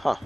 Huh.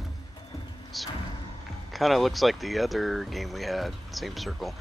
Kind of looks like the other game we had. Same circle.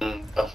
Mm, oh.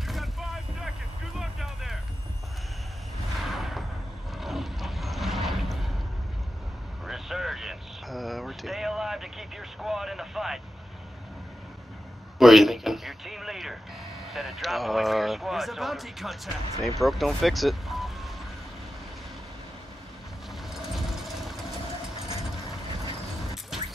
You got five seconds. Good luck down there. Resurgence. Uh, we're. Stay alive to keep your squad in the fight. What are you thinking? Your team leader said a drop away for your Uh, squad. There's a bounty contact. Ain't broke, don't fix it.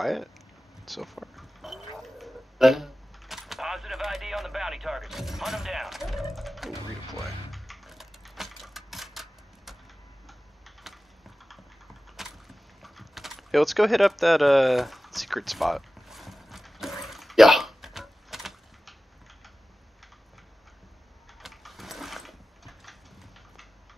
Quiet so far. Positive ID on the bounty targets. Hunt them down. Redeploy. Hey, let's go hit up that uh secret spot. yeah.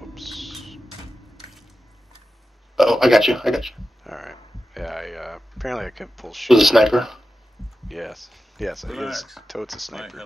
Whoops. Oh, I got you. I got you. All right. Yeah. I, uh, apparently, I can pull Was a sniper. Yes. Yes. It is. Relax. Toad's a sniper.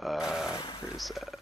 Uh, where is that?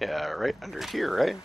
Yeah, right under here, right?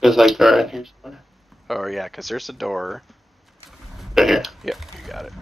It was like right here somewhere. Oh yeah, because there's a door. Right here. Yep, you got it.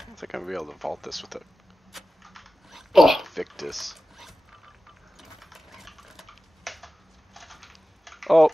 I don't think I'm gonna be able to vault this with a Oh, Victus. Oh.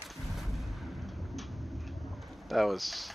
That was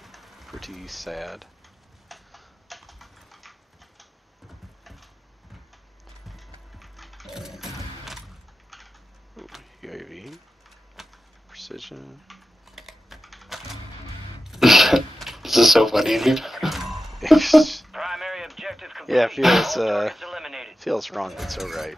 pretty sad. Ooh, UAV. Precision. this is so funny in here. Primary objective complete. Yeah, it feels, uh. Feels wrong, but so right.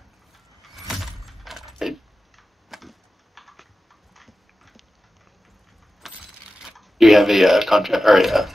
Do you have a uh, contract or a uh,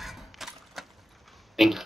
thing?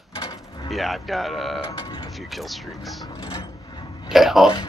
Yeah, I've got uh, a few kill streaks. Okay, hold on.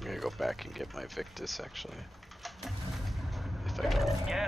I'm gonna go back and get my Victus actually. If I can Gas is inbound. keep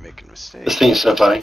making This mistakes. thing is so funny.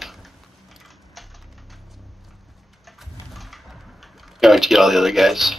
Going to get all the other guys.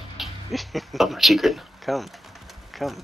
Some are secret. come, come,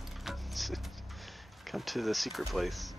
come to the secret place.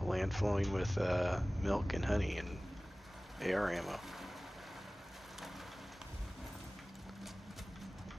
A land flowing with uh, milk and honey and AR ammo.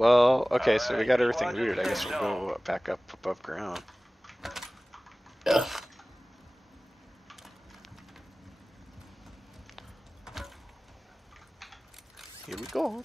Well, okay, so we got everything squad to looted. I guess we'll go back up above ground. Yeah. Here we go.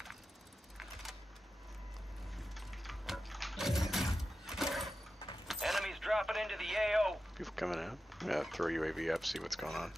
Enemies dropping into the AO. People coming out. I'm throw UAV up, see what's going on.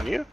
On you?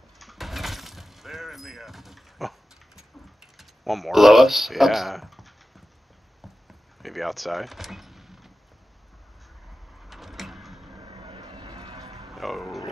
There in the air. One more. Below us? Yeah. Maybe outside. Okay.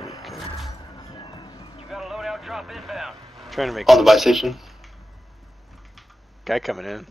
You got a loadout drop inbound. Trying to make On the buy station. guy coming in.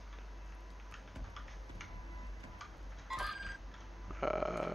Uh,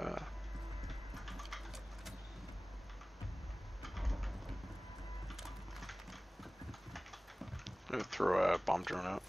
throw a bomb drone out.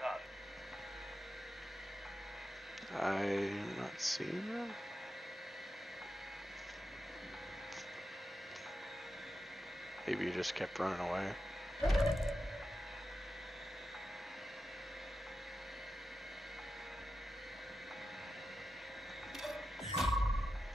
Hot. I'm not seeing that. Maybe you just kept running away.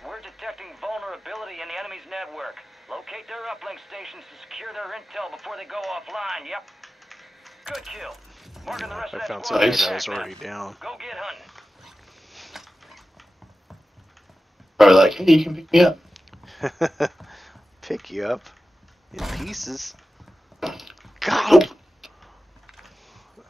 We're detecting vulnerability in the enemy's network. Locate their uplink stations to secure their intel before they go offline. Yep. Good kill. Marking the rest I of that found squad something Nice. that was already down. Go get hunting. Probably like, hey, you can pick me up. Pick you up in pieces. Got him!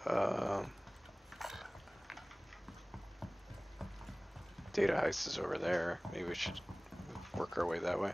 Um, data heist is over there. Maybe we should work our way that way.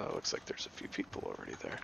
Well, it looks like there's a few people already there.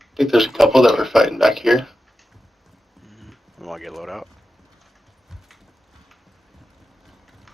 I think there's a couple that were fighting back here. We want to get load out.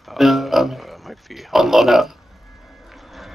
Uh, No, um, uh, might be. On loadout.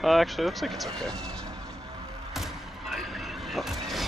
Uh, actually, looks like it's okay. Oh.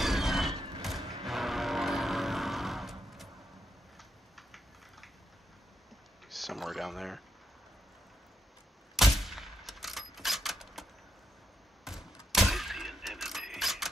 Somewhere down there.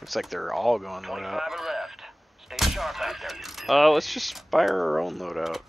Looks like they're all going load 25 out. are left. Stay sharp out there. Uh, let's just fire our own loadout.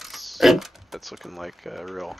It's- Right. That's looking like a real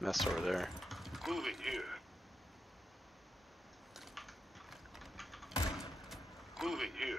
mess over there. Moving here. Moving here.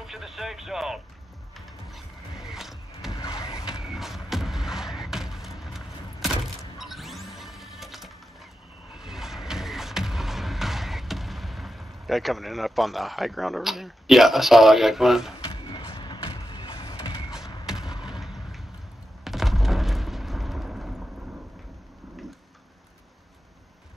Move to the safe zone. Guy coming in up on the high ground over there. Yeah, I saw that guy coming. Oh,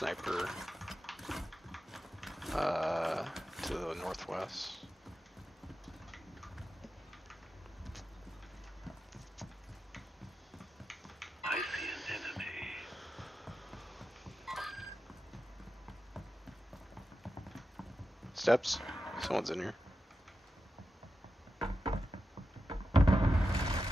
sniper. Uh, to the northwest. I see an enemy. Steps. Someone's in here.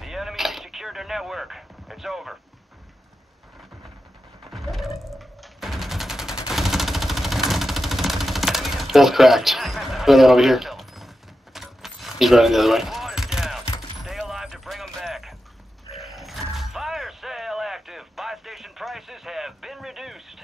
The enemy has secured their network. It's over. Both cracked. Another one over here. He's running the other way. Squad is down. Stay alive to bring them back. Fire sale active. Buy station prices have been reduced.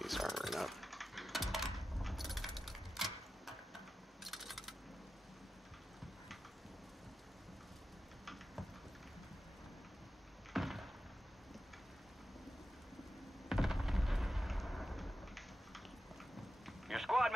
He's armoring up.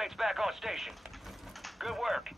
Your squad mate's back on station. Good work.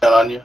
Got on you.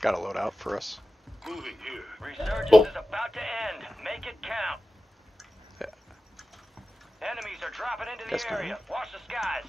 Got a load out for us. Moving here. Oh. Resurgence Cool. is about to end. Make it count. Are dropping into the That's good. area. Watch the skies.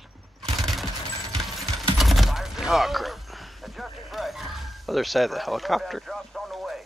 Oh, crap. Other side of the helicopter. Drops on the way.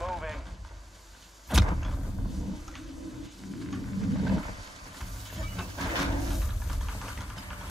Moving.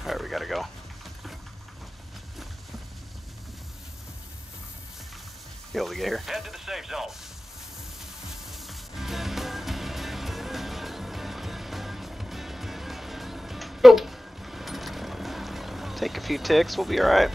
Alright, we gotta go. You able to get here? Head to the safe zone. Few ticks, we'll be alright.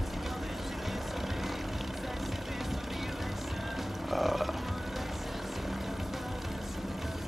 Uh,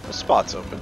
the spot's open.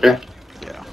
Here. Yeah.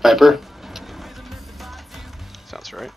Sniper. Sounds right.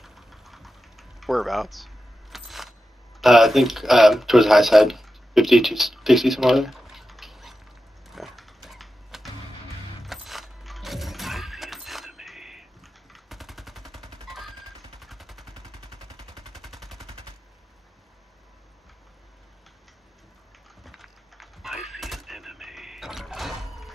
Whereabouts? Uh, I think um, towards the high side. 50 to 60 somewhere there.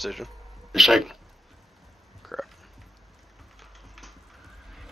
Precision. Strike. Crap.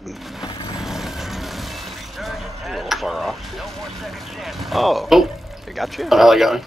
A little far off. no more second. Oh, Oh, they got you? oh, hell, I got me.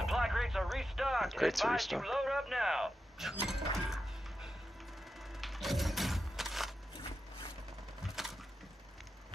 Supply crates are restocked. Crates are restocked. load up now.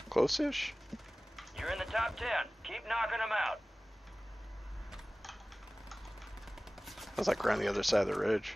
Close-ish? You're in the top 10. Keep knocking them out. Was like around the other side of the ridge.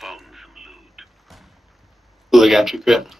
Found some loot. Blue gantry crit. What?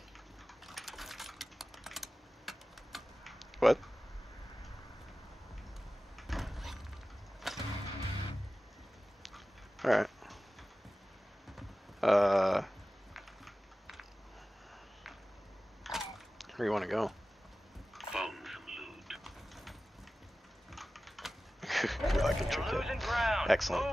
Some loot. You're like a You're trick losing. Excellent.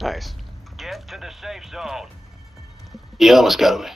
Nice. Get to the safe zone. He almost got away.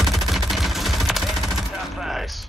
Made it to the top five. Nice.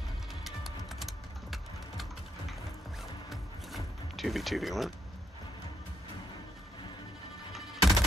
2v2v1.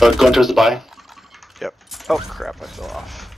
Oh, going towards the buy. Yep. Oh crap, I fell off.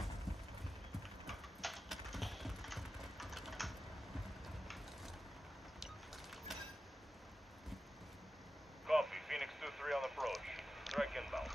Copy. Phoenix 2-3 on approach. Strike inbound.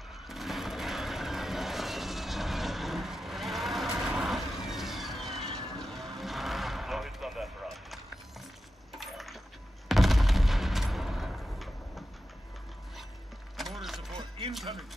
No hits on that for us. Mortar support incoming.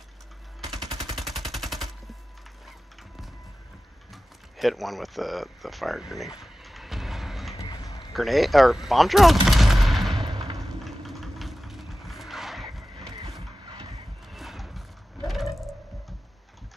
Hit one with the, the fire grenade. Grenade? Or bomb drone?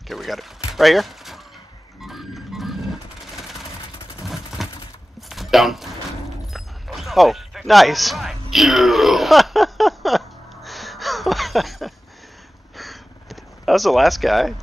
Okay, we got it. Right here. Down. Oh, nice. Yeah. that was the last guy.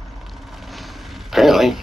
Apparently.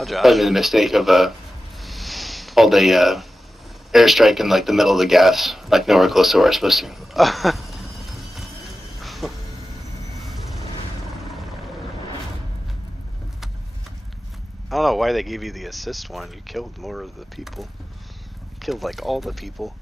I Josh. made the mistake of uh, all the uh, airstrike in like the middle of the gas, like nowhere close to where I'm supposed to. I don't know why they gave you the assist one. You killed more of the people. You killed like all the people.